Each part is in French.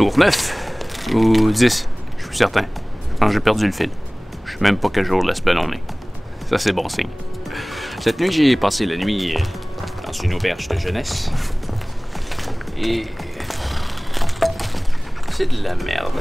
jour 9 ou 10, je suis certain. Que j'ai perdu le fil. Je sais même pas quel jour de la semaine on est. Ça, c'est bon signe. Cette nuit, j'ai passé la nuit euh, dans une auberge de jeunesse. Et. C'est de la merde.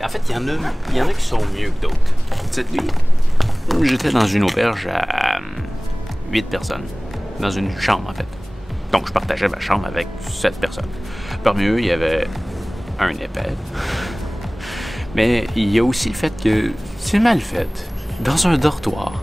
En fait, il y, y en a qui sont mieux que d'autres. Cette nuit, j'étais dans une auberge à 8 personnes. Dans une chambre, en fait. Donc, je partageais ma chambre avec 7 personnes. Parmi eux, il y avait un épais. Mais il y a aussi le fait que c'est mal fait. Dans un dortoir,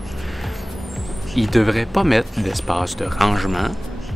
il devrait pas mettre d'espace de rangement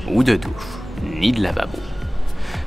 ou de douche, ni de lavabo.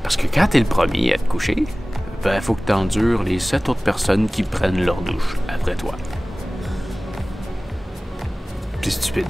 Parce que quand t'es le premier à te coucher, ben faut que t'endures les sept autres personnes qui prennent leur douche après toi. C'est stupide.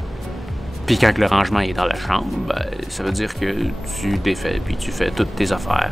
Puis quand le rangement est dans la chambre, ben, ça veut dire que tu défais puis tu fais toutes tes affaires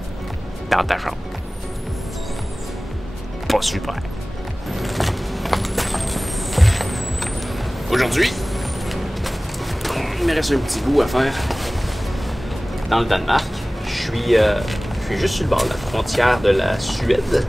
dans ta chambre. Pas super. Aujourd'hui, il me reste un petit bout à faire dans le Danemark. Je suis, euh, juste sur le bord de la frontière de la Suède,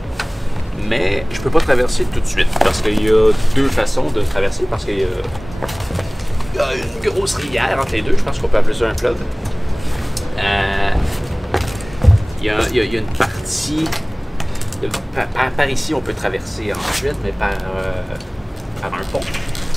mais je peux pas traverser tout de suite parce qu'il y a deux façons de traverser parce qu'il une grosse rivière entre les deux. Je pense qu'on peut appeler ça un fleuve. Il, y a, y a, une partie. Par, ici, on peut traverser en Suède, mais par, euh, par un pont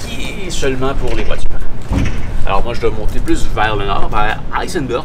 qui est seulement pour les voitures. Alors moi, je dois monter plus vers le nord, vers Eisenberg.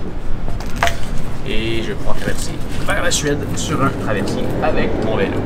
Et je vais pouvoir traverser vers la Suède sur un traversier avec mon vélo.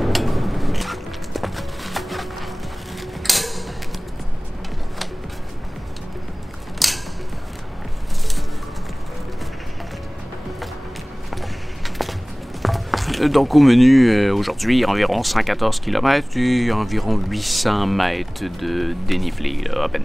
Donc au menu euh, aujourd'hui, environ 114 km et environ 800 mètres de dénivelé, là, up.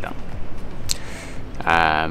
Euh...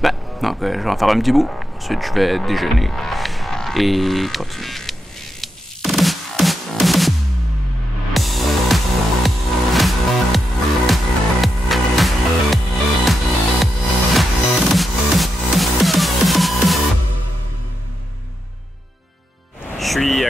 Ben, donc euh, je vais en faire un petit bout. Ensuite, je vais déjeuner et continuer.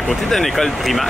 Côté d'une école primaire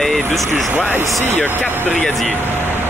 et de ce que je vois ici, il y a quatre brigadiers.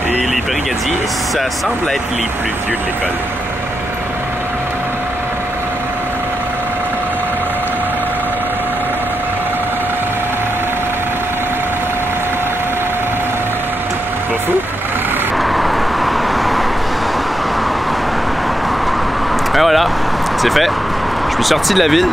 Et les brigadiers, ça semble être les plus vieux de l'école. Pas fou? Et voilà, c'est fait. Je suis sorti de la ville.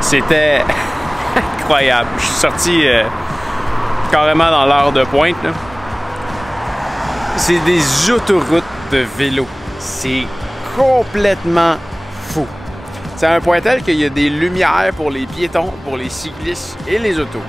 C'était incroyable. Je suis sorti euh, carrément dans l'heure de pointe. C'est des autoroutes de vélo. C'est complètement fou. C'est un point tel qu'il y a des lumières pour les piétons, pour les cyclistes et les autos.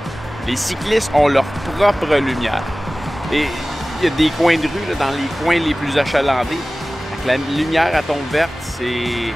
Les cyclistes ont leur propre lumière. Et il y a des coins de rue dans les coins les plus achalandés. La lumière à tombe verte, c'est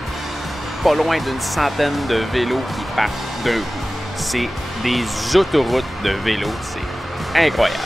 pas loin d'une centaine de vélos qui partent d'un coup. C'est des autoroutes de vélo. C'est incroyable.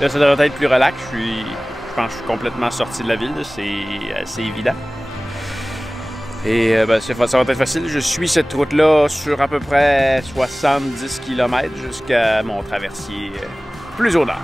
Là, ça devrait être plus relax. Je, suis, je pense que je suis complètement sorti de la ville. C'est assez évident. Et euh, ben, ça va être facile. Je suis cette route-là sur à peu près 70 km jusqu'à mon traversier euh, plus au nord.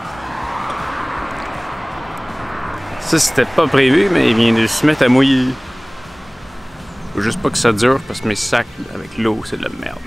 Ça, c'était pas prévu, mais il vient de se mettre à mouiller. Faut juste pas que ça dure parce que mes sacs avec l'eau, c'est de la merde.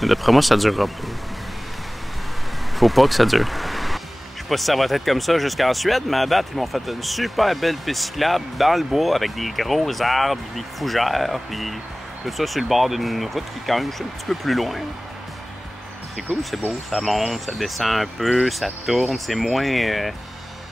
Mais d'après moi, ça durera pas. Faut pas que ça dure. Je sais pas si ça va être comme ça jusqu'en Suède, mais à date, ils m'ont fait une super belle piste dans le bois avec des gros arbres, des fougères, puis tout ça sur le bord d'une route qui est quand même un petit peu plus loin. C'est cool, c'est beau, ça monte, ça descend un peu, ça tourne, c'est moins euh,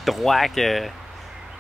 droit qu'une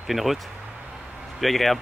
qu route. C'est plus agréable.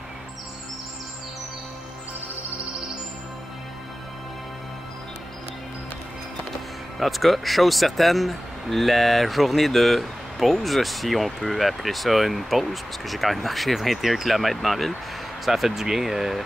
En tout cas, chose certaine, la journée de pause, si on peut appeler ça une pause, parce que j'ai quand même marché 21 km dans la ville, ça a fait du bien. Euh,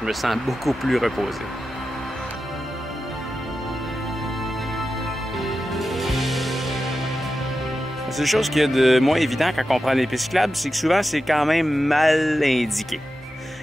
je me sens beaucoup plus reposé. C'est une chose qui est de moins évident quand on prend les pistes cyclables, c'est que souvent c'est quand même mal indiqué.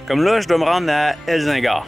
Comme là, je dois me rendre à Elzingar.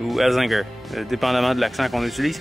ou Elzinger, euh, dépendamment de l'accent qu'on utilise.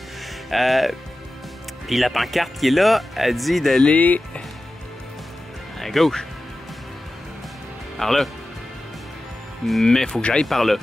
Euh, puis la pancarte qui est là, elle dit d'aller à gauche. Par là. Mais faut que j'aille par là.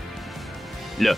Là.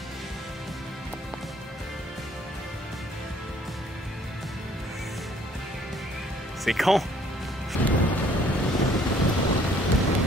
C'est con.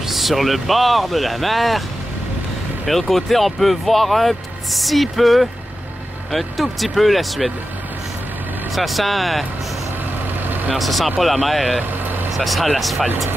Sur le bord de la mer. De côté, on peut voir un petit peu, un tout petit peu la Suède. Ça sent... Non, ça sent pas la mer, ça sent l'asphalte.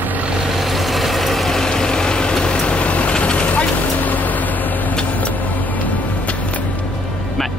Mais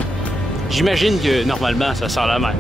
j'imagine que normalement, ça sent la mer.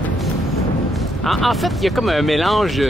En, fait, il y a comme un mélange...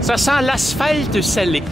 Ça sent l'asphalte salé.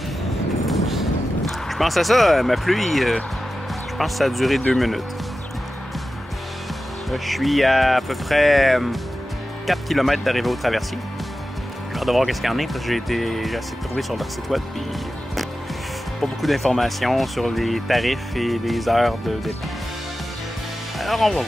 Je pense à ça, ma pluie, euh, je pense que ça a duré deux minutes. Là, je suis à peu près 4 km d'arriver au traversier. J'ai hâte de voir qu'est-ce qu'il y en a parce que j'ai été j'ai essayé de trouver sur leur site web puis pas beaucoup d'informations sur les tarifs et les heures de départ. Alors on va voir.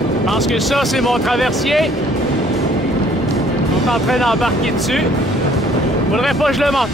Je pense que ça c'est mon traversier. On est en train d'embarquer dessus. Faudrait pas que je le manque.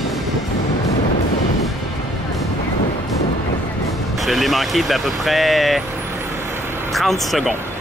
Je l'ai manqué d'à peu près 30 secondes.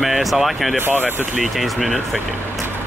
Mais ça a l'air qu'il y a un départ à toutes les 15 minutes, fait que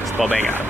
c'est pas bien grave.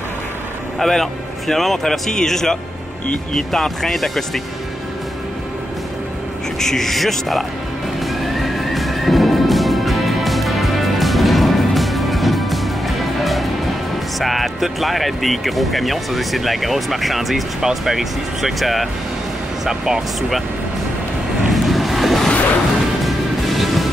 Ah ben non, finalement mon traversier il est juste là. Il, est en train d'accoster. Je, je suis juste à l'air. Ça a tout l'air d'être des gros camions, ça c'est de la grosse marchandise qui passe par ici, c'est pour ça que ça, ça part souvent.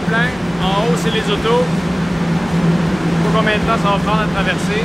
Plein. En haut, c'est les autos. Je combien de temps ça va prendre à traverser.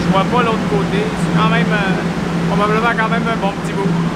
Je vois pas l'autre côté. C'est quand même, euh, probablement quand même un bon petit bout.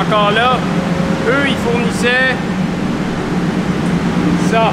Encore là, eux, ils fournissaient ça.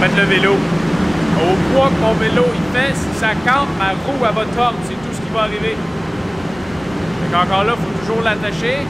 Mettre le vélo. Au poids que mon vélo il fait, si ça campe, ma roue elle va tordre, c'est tout ce qui va arriver. Encore là, faut toujours l'attacher.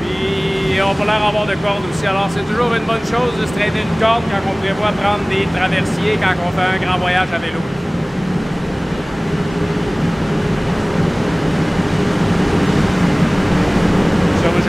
Puis on va l'air avoir de corde aussi. Alors c'est toujours une bonne chose de se traîner une corde quand on prévoit prendre des traversiers, quand on fait un grand voyage à vélo.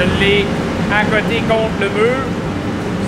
Je l'ai à côté contre le mur.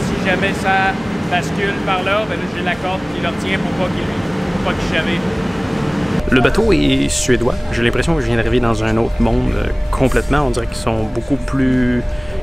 Si jamais ça bascule par là, ben j'ai la corde qui le pour pas qu'il qu'il chavire. Le bateau est suédois. J'ai l'impression que je viens d'arriver dans un autre monde euh, complètement. On dirait qu'ils sont beaucoup plus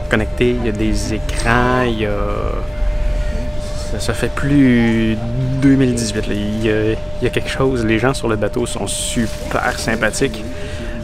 connectés. Il y a des écrans, il y a... Ça, fait plus 2018. là. Il, y a, il y a quelque chose. Les gens sur le bateau sont super sympathiques.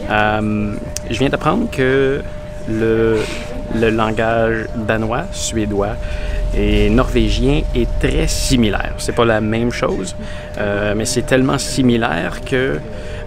Euh, je viens d'apprendre que le, le langage danois, suédois et norvégien est très similaire. C'est pas la même chose, euh, mais c'est tellement similaire que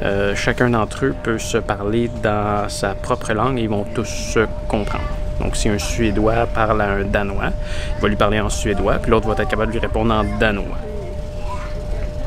euh, chacun d'entre eux peut se parler dans sa propre langue et ils vont tous se comprendre. Donc, si un Suédois parle à un Danois, il va lui parler en suédois, puis l'autre va être capable de lui répondre en danois.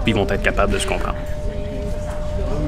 Puis ils vont être capables de se comprendre.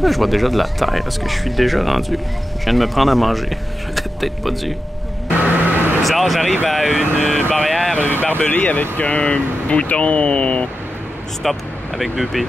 Je vois déjà de la terre. Est-ce que je suis déjà rendu? Je viens de me prendre à manger. J'aurais peut-être pas dû. Bizarre, j'arrive à une barrière barbelée avec un bouton stop avec deux P.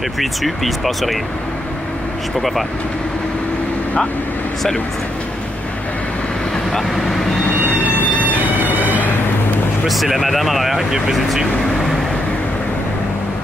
J'appuie dessus, puis il se passe rien. Je sais pas quoi faire. Ah, ça l'ouvre. Ah. Je sais pas si c'est la madame en arrière qui a pesé dessus.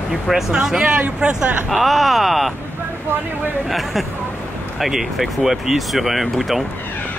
You press on some? yeah, you press that. Ah! Ok, fait qu'il faut appuyer sur un bouton,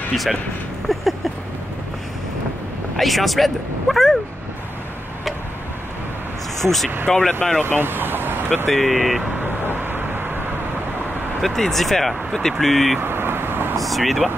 puis ça l'ouvre. hey, je suis en Suède! Wouhou! C'est fou, c'est complètement un autre monde. Tout est. Tout est différent. Tout est plus suédois.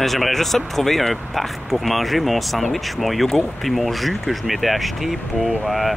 Euh, J'aimerais juste ça me trouver un parc pour manger mon sandwich, mon yogourt, puis mon jus que je m'étais acheté pour euh,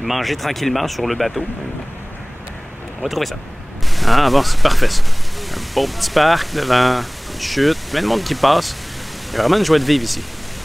manger tranquillement sur le bateau. On va trouver ça. Ah bon, c'est parfait ça. Un beau petit parc devant une chute, plein de monde qui passe. Il y a vraiment une joie de vivre ici.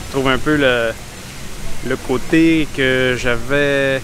retrouve un peu le, côté que j'avais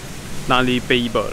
dans les Pays-Bas.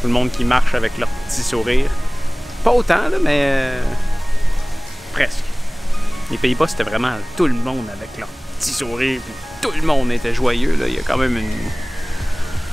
tout le monde qui marche avec leur petit sourire. Pas autant, là, mais euh, presque. Les Pays-Bas, c'était vraiment tout le monde avec leur petit sourire. tout le monde était joyeux. Il y a quand même une-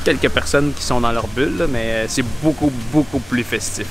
quelques personnes qui sont dans leur bulle, mais euh, c'est beaucoup, beaucoup plus festif.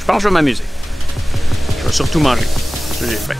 Je pense que je vais m'amuser. Vais surtout manger. Ça, j'ai faim.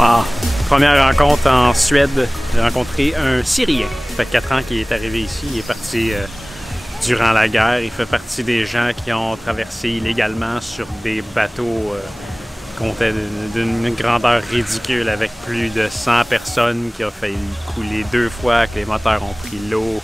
Ah, première rencontre en Suède. J'ai rencontré un Syrien. Ça fait 4 ans qu'il est arrivé ici. Il est parti euh, durant la guerre. Il fait partie des gens qui ont traversé illégalement sur des bateaux euh, qui comptaient d'une d'une grandeur ridicule avec plus de 100 personnes qui ont failli couler deux fois, que les moteurs ont pris l'eau,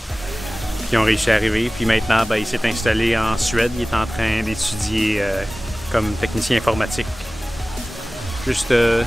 qui ont réussi à arriver. Puis maintenant, ben, il s'est installé en Suède. Il est en train d'étudier euh, comme technicien informatique. Juste euh,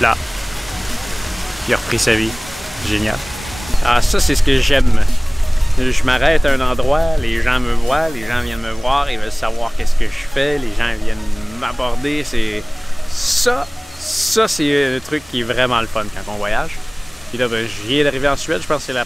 là. Il a repris sa vie. Génial. Ah, ça, c'est ce que j'aime. Je m'arrête à un endroit, les gens me voient, les gens viennent me voir, ils veulent savoir qu'est-ce que je fais, les gens viennent m'aborder. C'est ça, ça, c'est un truc qui est vraiment le fun quand on voyage. Puis là, ben, je viens d'arriver en Suède, je pense que c'est la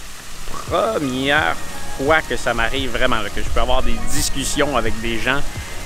première fois que ça m'arrive vraiment, que je peux avoir des discussions avec des gens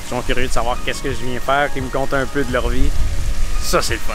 qui sont curieux de savoir qu'est-ce que je viens faire, qui me comptent un peu de leur vie. Ça, c'est le fun.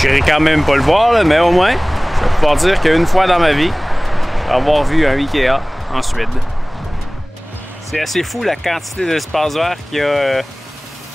J'irai quand même pas le voir, là, mais au moins, je vais pouvoir dire qu'une fois dans ma vie, avoir vu un Ikea en Suède. C'est assez fou la quantité d'espace vert qu'il y a. euh,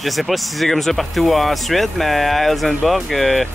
je sais pas si c'est comme ça partout en Suède, mais à Helsingborg, euh,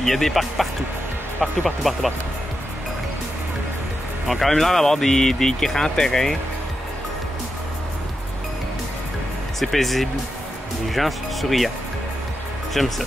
il y a des parcs partout. Partout, partout, partout, partout. Ils ont quand même l'air d'avoir des, des grands terrains. C'est paisible. Les gens sont souriants. J'aime ça.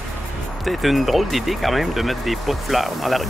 C'est une drôle d'idée quand même de mettre des pots de fleurs dans la rue.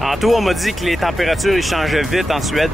En tout, on m'a dit que les températures ils changeaient vite en Suède.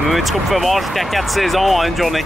On m'a dit qu'on pouvait voir jusqu'à 4 saisons en une journée.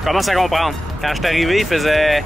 Je commence à comprendre. Quand je suis arrivé, il faisait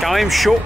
quand même chaud.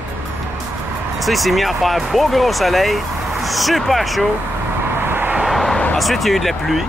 Ça, il s'est mis à faire beau gros soleil, super chaud. Ensuite, il y a eu de la pluie.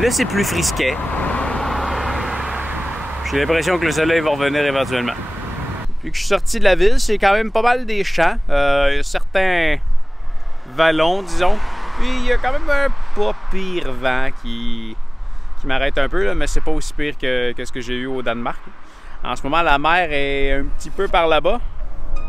Là, c'est plus frisquet. J'ai l'impression que le soleil va revenir éventuellement. Depuis que je suis sorti de la ville, c'est quand même pas mal des champs. Euh, il y a certains vallons, disons. Puis il y a quand même un pas pire vent qui, m'arrête un peu, là, mais c'est pas aussi pire que, ce que j'ai eu au Danemark. En ce moment, la mer est un petit peu par là-bas.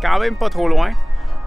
Quand même pas trop loin.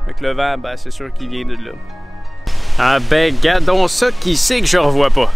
Avec le vent, ben, c'est sûr qu'il vient de là. Ah ben, gardons ça, qui sait que je revois pas.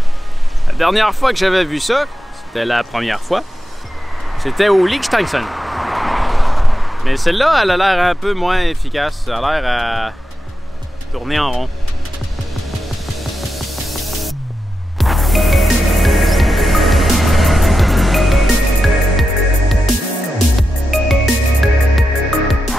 La dernière fois que j'avais vu ça, c'était la première fois, c'était au Liechtenstein. Mais celle-là, elle a l'air un peu moins efficace. Elle a l'air à tourner en rond.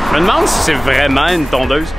Je me demande si c'est vraiment une tondeuse.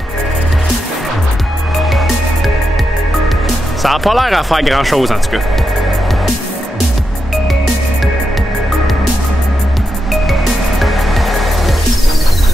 Ça n'a pas l'air à faire grand chose en tout cas.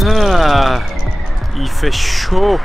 Ah, il fait chaud.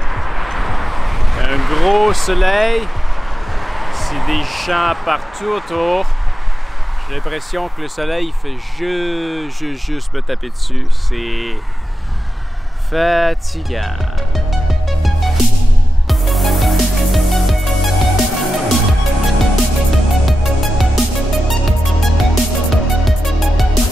Un gros soleil. C'est des champs partout autour. J'ai l'impression que le soleil il fait juste, juste, juste me taper dessus. C'est fatigant.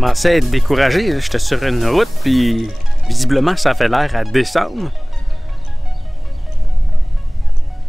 Commençais à être découragé. là. J'étais sur une route, puis visiblement, ça fait l'air à descendre.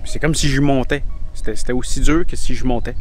C'est comme si je montais. C'était aussi dur que si je montais.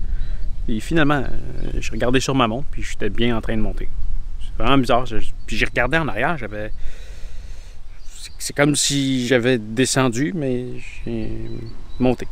Et finalement, euh, j'ai regardé sur ma montre, puis j'étais bien en train de monter. C'est vraiment bizarre. Je- Puis j'ai regardé en arrière, j'avais. C'est comme si j'avais descendu, mais j'ai monté.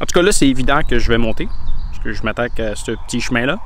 En tout cas, là, c'est évident que je vais monter, parce que je m'attaque à ce petit chemin-là.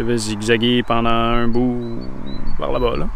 Je devais zigzaguer pendant un bout par là-bas. Là.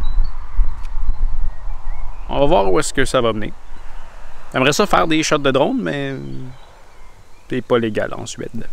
On va voir où est-ce que ça va mener. J'aimerais ça faire des shots de drone, mais c'est pas légal en Suède.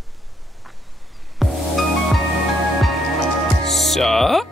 Ça,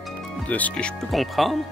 de ce que je peux comprendre,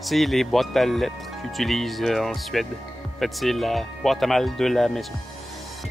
c'est les boîtes à lettres qu'ils utilisent en Suède. En fait, c'est la boîte à mal de la maison.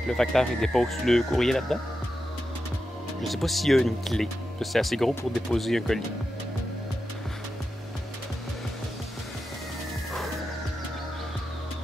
Le facteur, il dépose le courrier là-dedans. Je sais pas s'il y a une clé, c'est assez gros pour déposer un colis.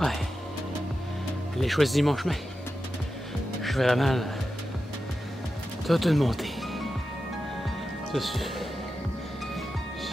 Ouais. J'ai choisi mon chemin. Je suis vraiment toute une montée. C'est-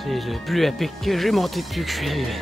le plus à pic que j'ai monté depuis que je suis arrivé.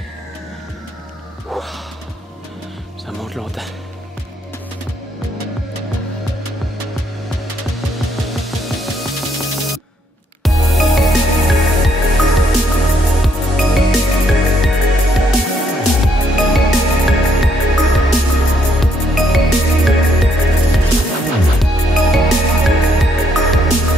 Ça monte longtemps.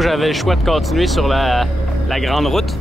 J'avais le choix de continuer sur la, la grande route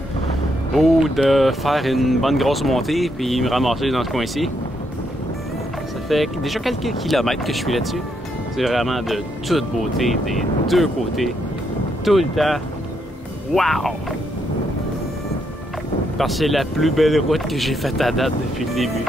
ou de faire une bonne grosse montée puis me ramasser dans ce coin-ci. Ça fait déjà quelques kilomètres que je suis là-dessus. C'est vraiment de toute beauté des deux côtés, tout le temps. Wow! Parce que c'est la plus belle route que j'ai faite à date depuis le début.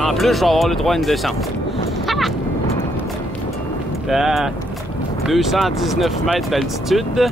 En plus, je vais avoir le droit à une descente. À 219 mètres d'altitude.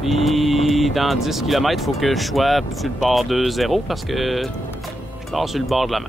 Puis dans 10 km, il faut que je sois sur le bord de zéro parce que je pars sur le bord de la mer.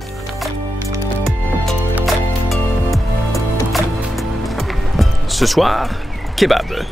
Ce soir, kebab.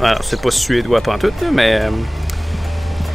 Alors, c'est pas suédois pantoute, mais euh,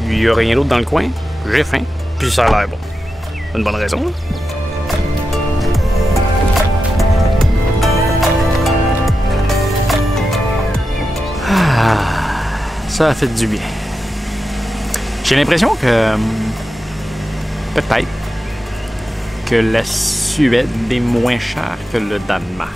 il y a rien d'autre dans le coin. J'ai faim, puis ça a l'air bon. Une bonne raison. Ça a fait du bien. J'ai l'impression que. hum, Peut-être. Que la Suède est moins chère que le Danemark.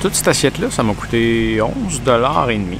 Toute cette assiette-là, ça m'a coûté 11 et demi.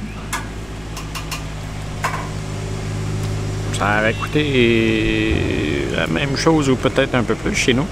Ça aurait coûté la même chose ou peut-être un peu plus chez nous.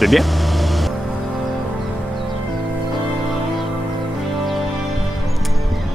C'est bien.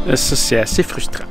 Ça, c'est assez frustrant.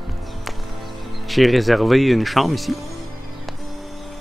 J'ai réservé une chambre ici,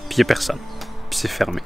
puis il n'y a personne. Puis c'est fermé.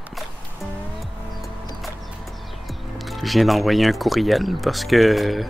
Je viens d'envoyer un courriel parce que,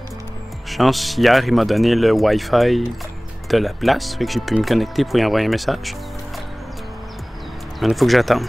chance, hier, il m'a donné le Wi-Fi de la place, fait que j'ai pu me connecter pour y envoyer un message. Maintenant, il faut que j'attende.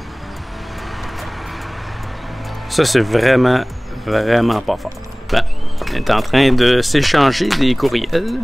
Ça, c'est vraiment, vraiment pas fort. Ben, on est en train de s'échanger des courriels.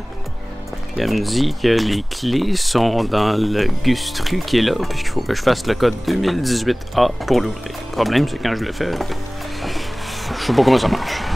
Elle me dit que les clés sont dans le Gustru qui est là, puis qu'il faut que je fasse le code 2018A pour l'ouvrir. Le problème, c'est quand je le fais, je sais pas comment ça marche.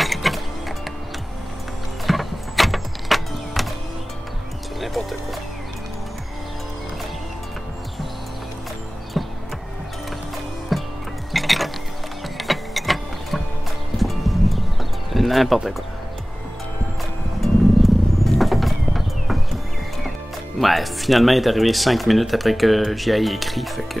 Ouais, finalement, il est arrivé 5 minutes après que j'y aille écrit, fait que.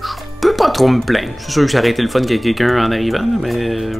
Je peux pas trop me plaindre. C'est sûr que aurait été le fun qu'il y ait quelqu'un en arrivant, mais.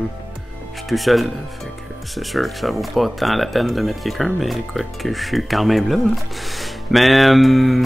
Je suis tout seul, fait que c'est sûr que ça vaut pas tant la peine de mettre quelqu'un, mais quoi que je suis quand même là. Mais. euh,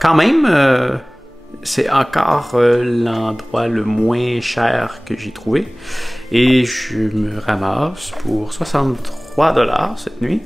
quand même, euh, c'est encore euh, l'endroit le moins cher que j'ai trouvé. Et je me ramasse pour 63 dollars cette nuit.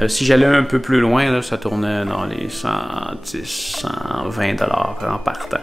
Euh, si j'allais un peu plus loin, ça tournait dans les 110, 120 dollars en partant.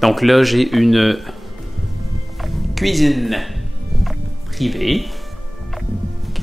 Donc là, j'ai une cuisine privée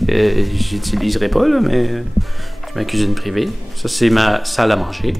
que j'utiliserai pas, là, mais ma cuisine privée. Ça, c'est ma salle à manger.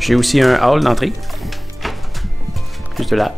J'ai aussi un hall d'entrée. Juste là.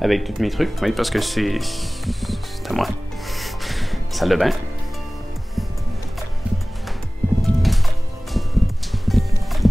Avec tous mes trucs. Oui, parce que c'est. C'est à moi. Salle de bain.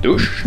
Douche.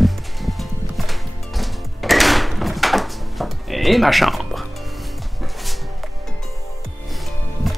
Et ma chambre.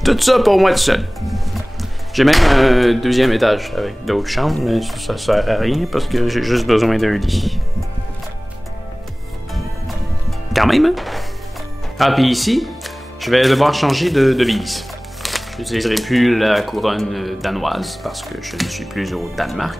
Tout ça pour moi tout seul. J'ai même un deuxième étage avec d'autres chambres, mais ça, sert à rien parce que j'ai juste besoin d'un lit. Quand même, hein? Ah, puis ici, je vais devoir changer de devise. Je n'utiliserai plus la couronne danoise parce que je ne suis plus au Danemark.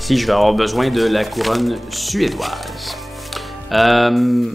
Ici, je vais avoir besoin de la couronne suédoise. Euh,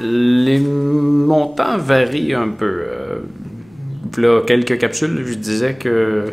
les montants varient un peu. Euh, là, quelques capsules, je disais que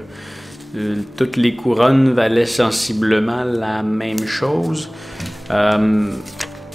euh, toutes les couronnes valaient sensiblement la même chose. Euh,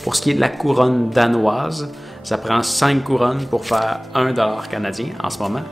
pour ce qui est de la couronne danoise, ça prend 5 couronnes pour faire 1 dollar canadien en ce moment.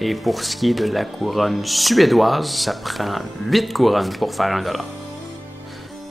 Et pour ce qui est de la couronne suédoise, ça prend 8 couronnes pour faire 1 dollar.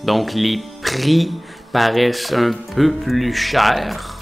Donc les prix paraissent un peu plus chers,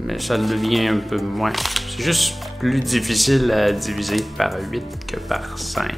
mais ça devient un peu moins. C'est juste plus difficile à diviser par 8 que par 5.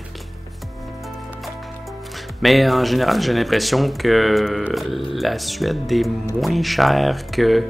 Mais en général, j'ai l'impression que la Suède est moins chère que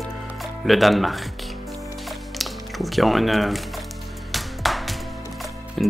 le Danemark. Je trouve qu'ils ont une,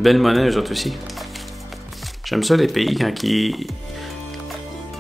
belle monnaie, eux autres aussi. J'aime ça les pays quand,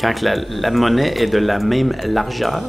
quand la, la monnaie est de la même largeur,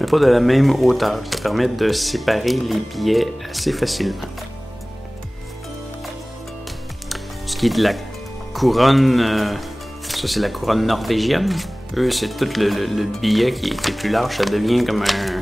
mais pas de la même hauteur. Ça permet de séparer les billets assez facilement. Ce qui est de la couronne, euh, ça c'est la couronne norvégienne. Eux, c'est tout le, billet qui est, plus large, ça devient comme un,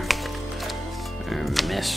un mess.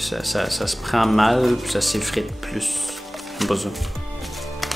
Ça, se prend mal, puis ça s'effrite plus. Pas ça.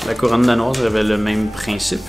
La couronne danoise avait le même principe.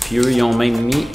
Puis eux, ils ont même mis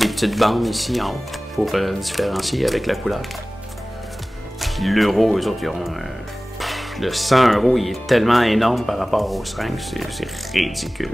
des petites bandes ici en haut pour euh, différencier avec la couleur. Puis l'euro, eux autres, ils auront le 100 euros, il est tellement énorme par rapport aux seringues, c'est ridicule.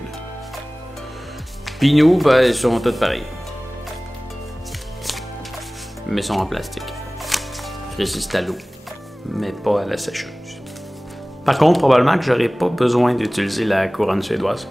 Puis nous, ben, ils sont tous pareils. Mais ils sont en plastique. Résistent à l'eau, mais pas à la sécheuse. Par contre, probablement que j'aurais pas besoin d'utiliser la couronne suédoise.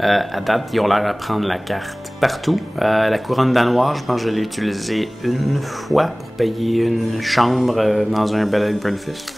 Euh, à date, ils ont l'air à prendre la carte partout. Euh, la couronne danoise, je pense que je l'ai utilisée une fois pour payer une chambre euh, dans un bel and breakfast.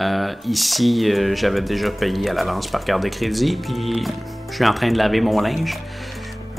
Euh, ici, euh, j'avais déjà payé à l'avance par carte de crédit, puis je suis en train de laver mon linge.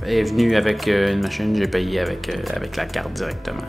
Elle est venue avec euh, une machine, j'ai payé avec, avec la carte directement.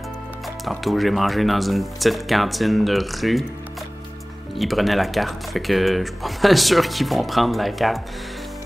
Tantôt, j'ai mangé dans une petite cantine de rue. Ils prenaient la carte, fait que je suis pas mal sûr qu'ils vont prendre la carte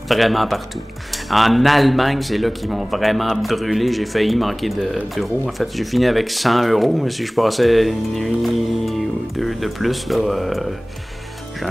vraiment partout. En Allemagne, c'est là qu'ils m'ont vraiment brûlé. J'ai failli manquer d'euros. en fait, j'ai fini avec 100 euros. Si je passais une nuit ou deux de plus, là, euh,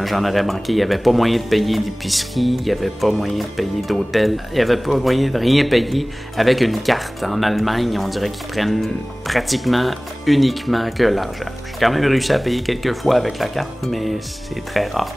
j'en aurais manqué. Il n'y avait pas moyen de payer d'épicerie, il n'y avait pas moyen de payer d'hôtel, il n'y avait pas moyen de rien payer avec une carte. En Allemagne, on dirait qu'ils prennent pratiquement uniquement que l'argent. J'ai quand même réussi à payer quelques fois avec la carte, mais c'est très rare.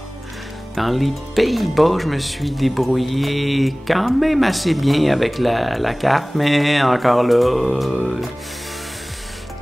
Dans les Pays-Bas, je me suis débrouillé quand même assez bien avec la, carte, mais encore là,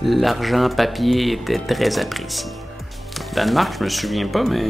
l'argent papier était très apprécié. Danemark, je me souviens pas, mais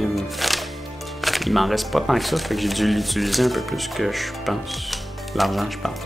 il m'en reste pas tant que ça, fait que j'ai dû l'utiliser un peu plus que je pense. L'argent, je parle.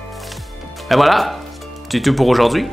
Et voilà, c'est tout pour aujourd'hui.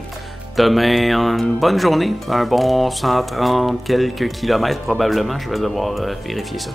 Demain, une bonne journée, un bon 130 quelques kilomètres probablement. Je vais devoir euh, vérifier ça.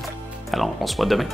Alors, on se voit demain.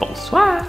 Bonsoir!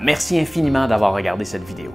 Merci infiniment d'avoir regardé cette vidéo.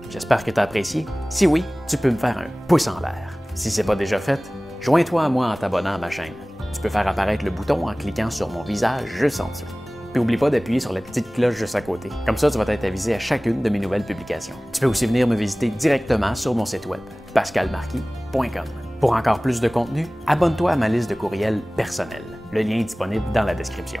J'espère que tu as apprécié. Si oui, tu peux me faire un pouce en l'air. Si ce n'est pas déjà fait, joins-toi à moi en t'abonnant à ma chaîne. Tu peux faire apparaître le bouton en cliquant sur mon visage juste en dessous. Puis n'oublie pas d'appuyer sur la petite cloche juste à côté. Comme ça, tu vas être avisé à chacune de mes nouvelles publications. Tu peux aussi venir me visiter directement sur mon site web, pascalmarquis.com. Pour encore plus de contenu, abonne-toi à ma liste de courriels personnels. Le lien est disponible dans la description.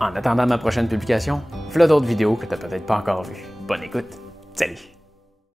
En attendant ma prochaine publication, voilà d'autres vidéos que tu n'as peut-être pas encore vues. Bonne écoute. Salut!